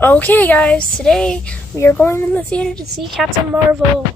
Okay, guys, today we are going in the theater to see Captain Marvel.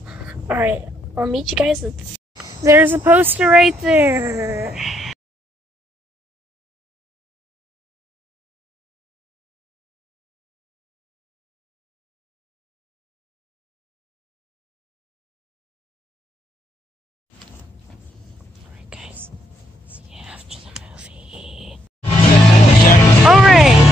Alright, I'll meet you guys. At... There's a poster right there.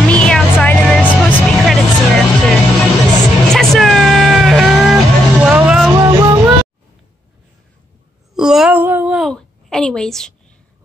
We'll meet you outside, and there's supposed to be credits here after. Whoa, whoa, whoa, whoa, whoa! Whoa, whoa, whoa. Anyways,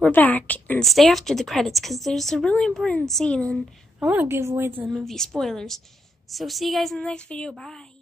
we're back, and stay after the credits because there's a really important scene, and I want to give away the movie spoilers. So, see you guys in the next video. Bye.